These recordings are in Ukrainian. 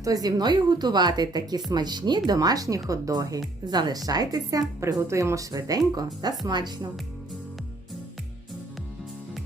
хто зі мною готувати такі смачні домашні хот-доги. Залишайтеся, приготуємо швиденько та смачно.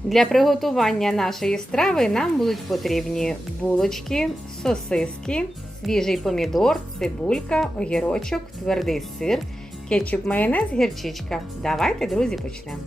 Для приготування нашої страви нам будуть потрібні булочки, сосиски, свіжий помідор, цибулька, огірочок, твердий сир, кетчуп, майонез, гірчичка. Давайте, друзі, почнемо.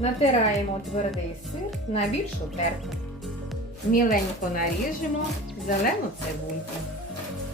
Натираємо твердий сир на більшу терку. Міленько наріжемо зелену цибульку.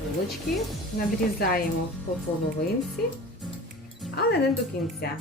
Булочки надрізаємо по половинці, але не до кінця.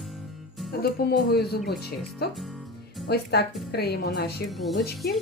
За допомогою зубочисток ось так відкриємо наші булочки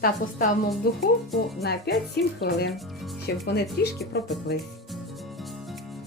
та поставимо в духовку на 5-7 хвилин, щоб вони трішки пропеклись.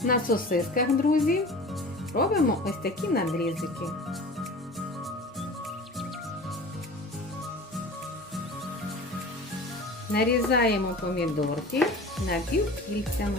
На сосисках, друзі, робимо ось такі надрізики. Нарізаємо помідорки напівкільцями.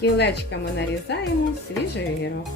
Кілечками нарізаємо свіжий огірок.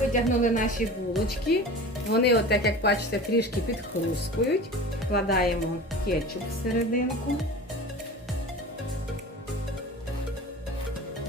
Витягнули наші булочки. Вони, отак, як бачите, трішки підхрускують. Вкладаємо кетчуп всерединку.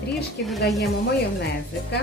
Трішки додаємо майонезика.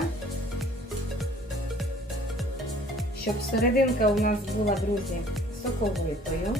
Щоб серединка у нас була, друзі, соковитою.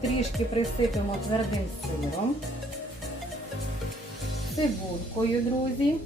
Трішки присипемо твердим сиром, цибулькою, друзі.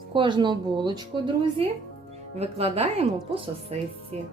В кожну булочку, друзі, викладаємо по сосисці.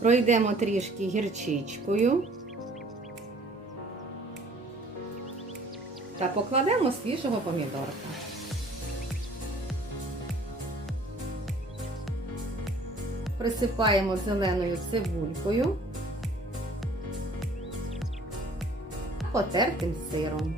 Пройдемо трішки гірчичкою. Та покладемо свіжого помідорка. Присипаємо зеленою цибулькою, потертим сиром.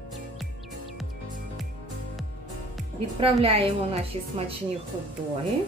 Відправляємо наші смачні хот-доги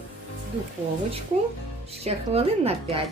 в духовочку ще хвилин на 5,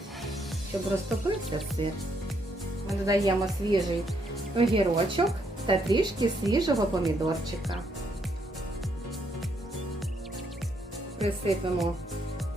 щоб розтопився сир. Додаємо свіжий огірочок та трішки свіжого помідорчика. Присипемо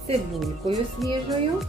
цибулькою свіжою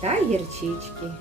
та гірчички.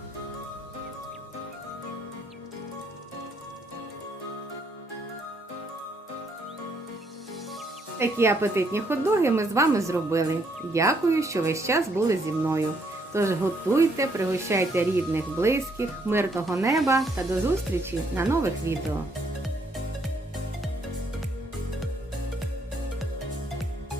Такі апетитні хот-доги ми з вами зробили. Дякую, що весь час були зі мною. Тож готуйте, пригощайте рідних, близьких, мирного неба та до зустрічі на нових відео.